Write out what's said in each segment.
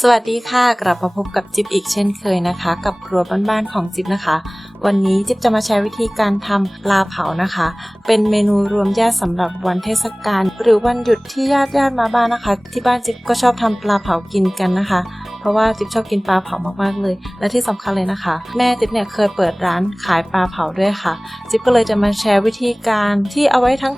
สวัสดีค่ะ กลับมาพบกับจิ๊บอีกเช่นเคยนะคะ กับครัวบ้านๆของจิ๊บนะคะ วันนี้จิ๊บจะมาแชร์วิธีการทำปลาเผานะคะ เป็นเมนูรวมญาติสำหรับวันเทศกาลหรือวันหยุดที่ญาติญาติๆมาบ้านนะคะ ที่บ้านจิ๊บก็ชอบทำปลาเผากินกันนะคะ เพราะว่าจิ๊บชอบกินปลาเผามากๆเลย และที่สำคัญเลยนะคะ แม่จิ๊บเนี่ยเคยเปิดร้านขายปลาเผาด้วยค่ะ จิ๊บก็เลยจะมาแชร์วิธีการที่เอาไว้ทั้ง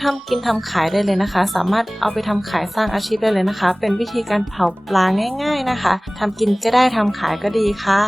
ทำกินทำขายได้เลยนะคะ สามารถเอาไปทำขายสร้างอาชีพได้เลยนะคะ เป็นวิธีการเผาปลาง่าย ๆนะคะทำกินก็ได้ทำขายก็ดีค่ะ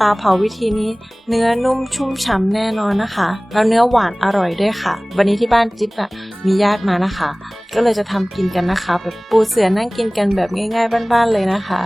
ปลาเผาวิธีนี้เนื้อนุ่มชุ่มฉ่ำแน่นอนนะคะ แล้วเนื้อหวานอร่อยด้วยค่ะ วันนี้ที่บ้านจิ๊บอะมีญาติมานะคะ ก็เลยจะทำกินกันนะคะ แบบปูเสือนั่งกินกันแบบง่าย ๆ บ้านๆเลยนะคะ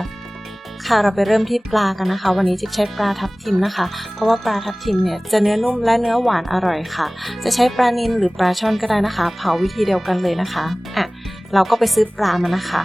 ค่ะเราไปเริ่มที่ปลากันนะคะ วันนี้จิ๊บใช้ปลาทับทิมนะคะ เพราะว่าปลาทับทิมเนี่ยจะเนื้อนุ่มและเนื้อหวานอร่อยค่ะ จะใช้ปลานิลหรือปลาช่อนก็ได้นะคะ เผาวิธีเดียวกันเลยนะคะอะเราก็ไปซื้อปลามานะคะ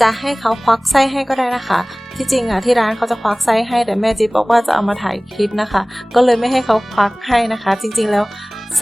จะให้เขาควักไส้ให้ก็ได้นะคะ ที่จริงอะที่ร้านเขาจะควักไส้ให้แต่แม่จิ๊บบอกว่าจะเอามาถ่ายคลิปนะคะ ก็เลยไม่ให้เขาควักให้นะคะ จริง ๆแล้ว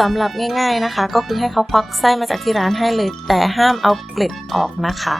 สำหรับง่าย ๆนะคะ ก็คือให้เขาควักไส้มาจากที่ร้านให้เลย แต่ห้ามเอาเกล็ดออกนะคะ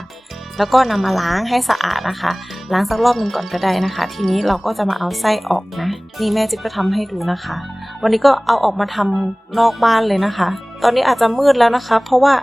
แล้วก็นำมาล้างให้สะอาดนะคะ ล้างสักรอบหนึ่งก่อนก็ได้นะคะ ทีนี้เราก็จะมาเอาไส้ออกนะ นี่แม่จิ๊บก็ทำให้ดูนะคะ วันนี้ก็เอาออกมาทำนอกบ้านเลยนะคะ ตอนนี้อาจจะมืดแล้วนะคะ เพราะว่า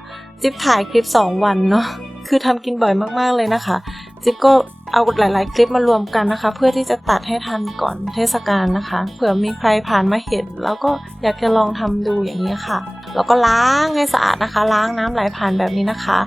จิ๊บถ่ายคลิป 2 วันเนาะคือทำกินบ่อยมากๆเลยนะคะ จิ๊บก็เอาหลาย ๆ คลิปมารวมกันนะคะ เพื่อที่จะตัดให้ทันก่อนเทศกาลนะคะ เผื่อมีใครผ่านมาเห็น แล้วก็อยากจะลองทำดูอย่างนี้ค่ะแล้วก็ล้างให้สะอาดนะคะ ล้างน้ำไหลผ่านแบบนี้นะคะ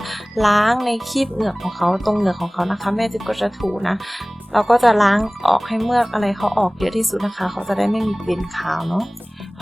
ล้างในคีบเหงือกของเขาตรงเหงือกของเขานะคะ แม่จิ๊บก็จะถูนะเราก็จะล้างออกให้เมือกอะไรเขาออกเยอะที่สุดนะคะ เขาจะได้ไม่มีกลิ่นคาวเนาะ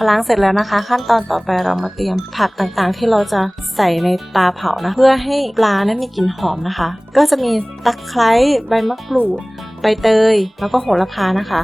พอล้างเสร็จแล้วนะคะ ขั้นตอนต่อไปเรามาเตรียมผักต่างๆ ที่เราจะใส่ในปลาเผานะ เพื่อให้ปลานั้นมีกลิ่นหอมนะคะ ก็จะมีตะไคร้ใบมะกรูด ใบเตย แล้วก็โหระพานะคะ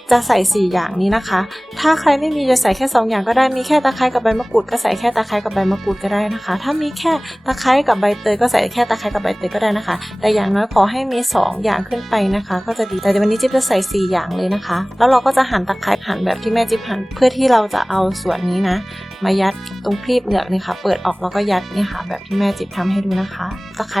จะใส่ 4 อย่างนี้นะคะ ถ้าใครไม่มีจะใส่แค่ 2 อย่างก็ได้มีแค่ตะไคร้กับใบมะกรูดก็ใส่แค่ตะไคร้กับใบมะกรูดก็ได้นะคะ ถ้ามีแค่ตะไคร้กับใบเตยก็ใส่แค่ตะไคร้กับใบเตยก็ได้นะคะ แต่อย่างน้อยขอให้มี 2 อย่างขึ้นไปนะคะ ก็จะดีแต่วันนี้จิ๊บจะใส่ 4 อย่างเลยนะคะ แล้วเราก็จะหั่นตะไคร้หั่นแบบที่แม่จิ๊บหั่นเพื่อที่เราจะเอาส่วนนี้นะมายัดตรงครีบเหงือกนี่ค่ะ เปิดออกแล้วก็ยัดนี่ค่ะ แบบที่แม่จิ๊บทำให้ดูนะคะ ตะไคร้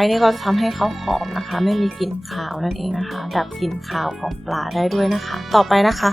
นี่ก็จะทำให้เขาหอมนะคะ ไม่มีกลิ่นคาวนั่นเองนะคะ ดับกลิ่นคาวของปลาได้ด้วยนะคะ ต่อไปนะคะ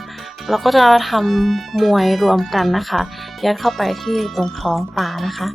เราก็จะทำมวยรวมกันนะคะ ยัดเข้าไปที่ตรงท้องปลานะคะ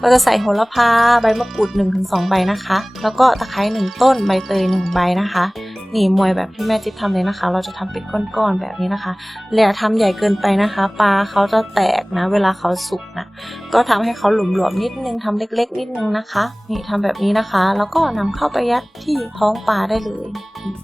เราจะใส่โหระพาใบมะกรูด1-2ใบนะคะ แล้วก็ตะไคร้1ต้นใบเตย1ใบนะคะ นี่มวยแบบที่แม่จิ๊บทำเลยนะคะ เราจะทำเป็นก้อนๆแบบนี้นะคะอย่าทำใหญ่เกินไปนะคะ ปลาเขาจะแตกนะ เวลาเขาสุกนะก็ทำให้เขาหลวมๆนิดนึงทำเล็ก ๆ นิดนึงนะคะ นี่ทำแบบนี้นะคะ แล้วก็นำเข้าไปยัดที่ท้องปลาได้เลย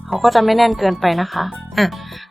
เขาก็จะไม่แน่นเกินไปนะคะอะ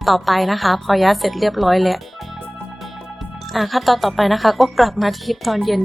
ต่อไปนะคะ พอยัดเสร็จเรียบร้อยแล้วอะขั้นตอนต่อไปนะคะ ก็กลับมาที่ตอนเย็น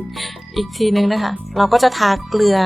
อีกทีนึงนะคะ เราก็จะทาเกลือ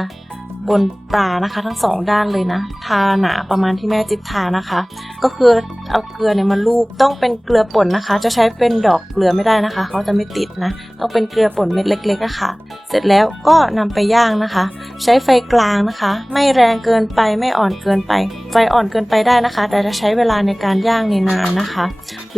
บนปลานะคะทั้งสองด้านเลยนะ ทาหนาประมาณที่แม่จิ๊บทานะคะ ก็คือเอาเกลือเนี่ยมาลูบต้องเป็นเกลือป่นนะคะ จะใช้เป็นดอกเกลือไม่ได้นะคะเขาจะไม่ติดนะต้องเป็นเกลือป่นเม็ดเล็กๆอะค่ะ เสร็จแล้วก็นำไปย่างนะคะ ใช้ไฟกลางนะคะ ไม่แรงเกินไปไม่อ่อนเกินไป ไฟอ่อนเกินไปได้นะคะ แต่จะใช้เวลาในการย่างในนานนะคะ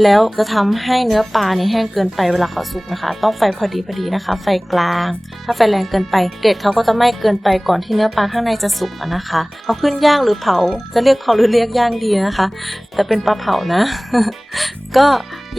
แล้วจะทำให้เนื้อปลาเนี่ยแห้งเกินไปเวลาเขาสุกนะคะ ต้องไฟพอดีพอดีนะคะ ไฟกลาง ถ้าไฟแรงเกินไปเกล็ดเขาก็จะไหม้เกินไปก่อนที่เนื้อปลาข้างในจะสุกนะคะเอาขึ้นย่างหรือเผา จะเรียกเผาหรือเรียกย่างดีนะคะ แต่เป็นปลาเผานะ ก็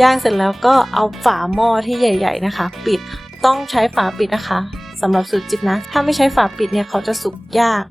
ย่างเสร็จแล้วก็เอาฝาหม้อที่ใหญ่ ๆนะคะ ปิดต้องใช้ฝาปิดนะคะสำหรับสูตรจิบนะ ถ้าไม่ใช้ฝาปิดเนี่ยเขาจะสุกยาก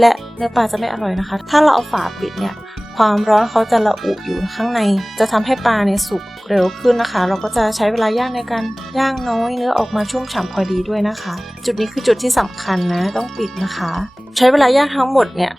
และเนื้อปลาจะไม่อร่อยนะคะ ถ้าเราเอาฝาปิดเนี่ยความร้อนเขาจะระอุอยู่ข้างใน จะทำให้ปลาเนี่ยสุก เร็วขึ้นนะคะ เราก็จะใช้เวลาย่างในการย่างน้อยเนื้อออกมาชุ่มฉ่ำพอดีด้วยนะคะ จุดนี้คือจุดที่สำคัญนะต้องปิดนะคะ ใช้เวลาย่างทั้งหมดเนี่ย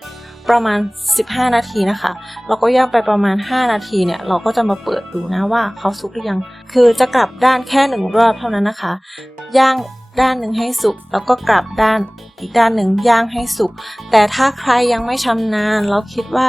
ประมาณ 15 นาทีนะคะ เราก็ย่างไปประมาณ 5 นาทีเนี่ย เราก็จะมาเปิดดูนะว่าเขาสุกหรือยัง คือจะกลับด้านแค่หนึ่งรอบเท่านั้นนะคะ ย่าง ด้านหนึ่งให้สุก แล้วก็กลับด้านอีกด้านหนึ่งย่างให้สุก แต่ถ้าใครยังไม่ชำนาญ เราคิดว่า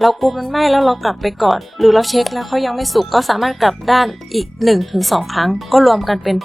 เรากลัวมันไหม้แล้วเรากลับไปก่อน หรือเราเช็คแล้วเขายังไม่สุกก็สามารถกลับด้านอีก 1-2 ครั้ง ก็รวมกันเป็น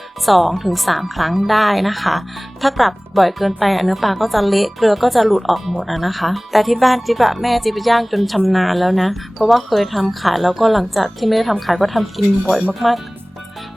2-3 ครั้งได้นะคะ ถ้ากลับบ่อยเกินไปเนื้อปลาก็จะเละเกลือก็จะหลุดออกหมดอะนะคะ แต่ที่บ้านจิ๊บอะแม่จิ๊บย่างจนชำนาญแล้วนะ เพราะว่าเคยทำขายแล้วก็หลังจากที่ไม่ได้ทำขายก็ทำกินบ่อยมากๆ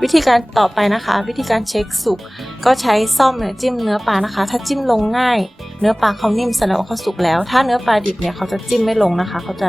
วิธีการต่อไปนะคะ วิธีการเช็คสุกก็ใช้ซ่อมเนี่ยจิ้มเนื้อปลานะคะ ถ้าจิ้มลงง่าย เนื้อปลาเขานิ่มแสดงว่าเขาสุกแล้ว ถ้าเนื้อปลาดิบเนี่ยเขาจะจิ้มไม่ลงนะคะ เขาจะ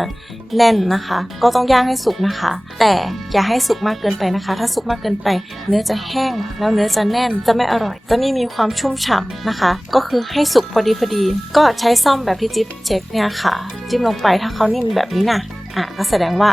แน่นนะคะ ก็ต้องย่างให้สุกนะคะ แต่อย่าให้สุกมากเกินไปนะคะ ถ้าสุกมากเกินไป เนื้อจะแห้ง แล้วเนื้อจะแน่นจะไม่อร่อย จะไม่มีความชุ่มฉ่ำนะคะ ก็คือให้สุกพอดีพอดี ก็ใช้ซ่อมแบบที่จิ๊บเช็คเนี่ยค่ะ จิ้มลงไปถ้าเขานิ่มแบบนี้นะอะก็แสดงว่า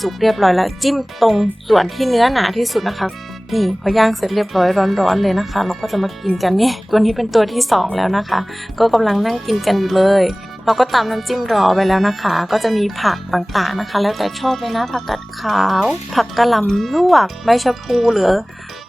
สุกเรียบร้อยแล้ว จิ้มตรงส่วนที่เนื้อหนาที่สุดนะคะ นี่พอย่างเสร็จเรียบร้อยร้อนๆเลยนะคะ เราก็จะมากินกันนี่ตัวนี้เป็นตัวที่สองแล้วนะคะ ก็กำลังนั่งกินกันอยู่เลยเราก็ตามน้ำจิ้มรอไปแล้วนะคะ ก็จะมีผักต่างๆนะคะ แล้วแต่ชอบเลยนะ ผักกาดขาว ผักกะหล่ำลวก ใบชะพูหรือ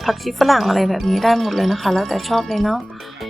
ผักชีฝรั่งอะไรแบบนี้ได้หมดเลยนะคะ แล้วแต่ชอบเลยเนาะ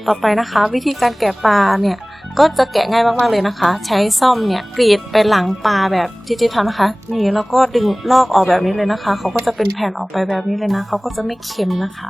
ต่อไปนะคะ วิธีการแกะปลาเนี่ย ก็จะแกะง่ายมากๆเลยนะคะ ใช้ซ่อมเนี่ยกรีดไปหลังปลาแบบที่จิ๊บทำนะคะ นี่แล้วก็ดึงลอกออกแบบนี้เลยนะคะ เขาก็จะเป็นแผ่นออกไปแบบนี้เลยนะเขาก็จะไม่เค็มนะคะ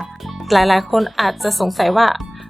หลายๆ คนอาจจะสงสัยว่า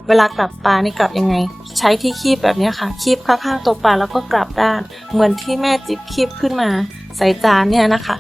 เวลากลับปลานี่กลับยังไง ใช้ที่คีบแบบนี้ค่ะ คีบข้างๆตัวปลาแล้วก็กลับด้าน เหมือนที่แม่จิ๊บคีบขึ้นมาใส่จานเนี่ยนะคะ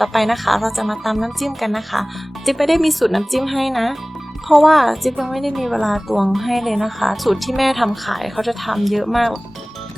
ต่อไปนะคะเราจะมาตำน้ำจิ้มกันนะคะ จิ๊บไม่ได้มีสูตรน้ำจิ้มให้นะ เพราะว่าจิ๊บยังไม่ได้มีเวลาตวงให้เลยนะคะ สูตรที่แม่ทำขายเขาจะทำเยอะมาก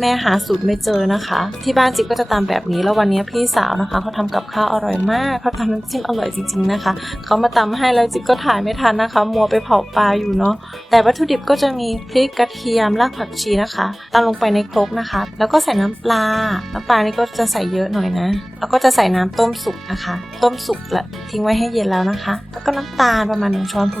แม่หาสูตรไม่เจอนะคะ ที่บ้านจิ๊บก็จะตามแบบนี้แล้ววันนี้พี่สาวนะคะเขาทำกับข้าวอร่อยมากเขาทำน้ำจิ้มอร่อยจริงๆนะคะเขามาตำให้แล้วจิ๊บก็ถ่ายไม่ทันนะคะ มัวไปเผาปลาอยู่เนาะ แต่วัตถุดิบก็จะมีพริกกระเทียมรากผักชีนะคะตำลงไปในครกนะคะ แล้วก็ใส่น้ำปลา น้ำปลานี่ก็จะใส่เยอะหน่อยนะ แล้วก็จะใส่น้ำต้มสุกนะคะ ต้มสุกละทิ้งไว้ให้เย็นแล้วนะคะ แล้วก็น้ำตาลประมาณหนึ่งช้อนพู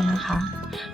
ๆนะคะ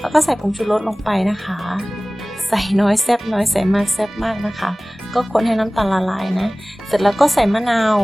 แล้วก็ใส่ผงชูรสลงไปนะคะ ใส่น้อยแซบน้อยใส่มากแซบมากนะคะ ก็คนให้น้ำตาลละลายนะ เสร็จแล้วก็ใส่มะนาว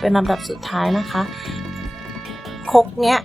เป็นลำดับสุดท้ายนะคะครกเนี้ย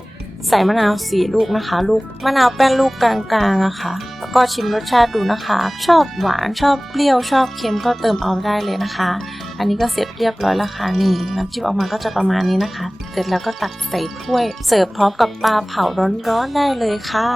ใส่มะนาวสี่ลูกนะคะ ลูกมะนาวแป้นลูกกลางๆอะค่ะ แล้วก็ชิมรสชาติดูนะคะ ชอบหวานชอบเปรี้ยวชอบเค็มก็เติมเอาได้เลยนะคะ อันนี้ก็เสร็จเรียบร้อยแล้วค่ะนี่น้ำจิ้มออกมาก็จะประมาณนี้นะคะเสร็จแล้วก็ตักใส่ถ้วย เสิร์ฟพร้อมกับปลาเผาร้อนๆได้เลยค่ะ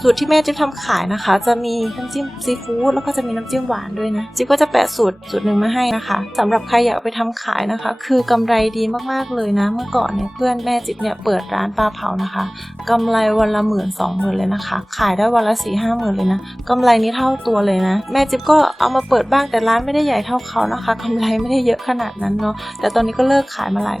สูตรที่แม่จิ๊บทำขายนะคะ จะมีน้ำจิ้มซีฟู้ดแล้วก็จะมีน้ำจิ้มหวานด้วยนะจิ๊บก็จะแปะสูตรสูตรหนึ่งมาให้นะคะสำหรับใครอยากไปทำขายนะคะ คือกำไรดีมากๆเลยนะ เมื่อก่อนเนี่ยเพื่อนแม่จิ๊บเนี่ยเปิดร้านปลาเผานะคะกำไรวันละหมื่นสองหมื่นเลยนะคะ ขายได้วันละสี่ห้าหมื่นเลยนะกำไรนี้เท่าตัวเลยนะ แม่จิ๊บก็เอามาเปิดบ้างแต่ร้านไม่ได้ใหญ่เท่าเขานะคะกำไรไม่ได้เยอะขนาดนั้นเนาะแต่ตอนนี้ก็เลิกขายมาหลาย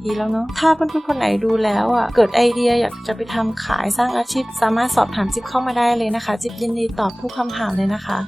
ปีแล้วเนาะถ้าเพื่อนๆคนไหนดูแล้วอะเกิดไอเดียอยากจะไปทำขายสร้างอาชีพ สามารถสอบถามจิ๊บเข้ามาได้เลยนะคะ จิ๊บยินดีตอบทุกคำถามเลยนะคะ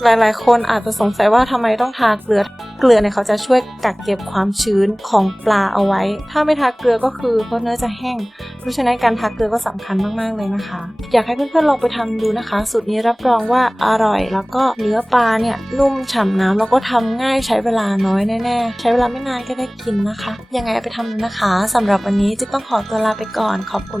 หลายๆ คนอาจจะสงสัยว่าทำไมต้องทาเกลือ เกลือเนี่ยเขาจะช่วยกักเก็บความชื้นของปลาเอาไว้ ถ้าไม่ทาเกลือก็คือเพราะเนื้อจะแห้ง เพราะฉะนั้นการทาเกลือก็สำคัญมากๆเลยนะคะ อยากให้เพื่อนๆลองไปทำดูนะคะ สูตรนี้รับรองว่าอร่อย แล้วก็เนื้อปลาเนี่ยนุ่มฉ่ำน้ำแล้วก็ทำง่ายใช้เวลาน้อยแน่ๆ ใช้เวลาไม่นานก็ได้กินนะคะ ยังไงไปทำดูนะคะสำหรับวันนี้จิ๊บต้องขอตัวลาไปก่อน ขอบคุณ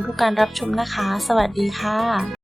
ทุกการรับชมนะคะ สวัสดีค่ะ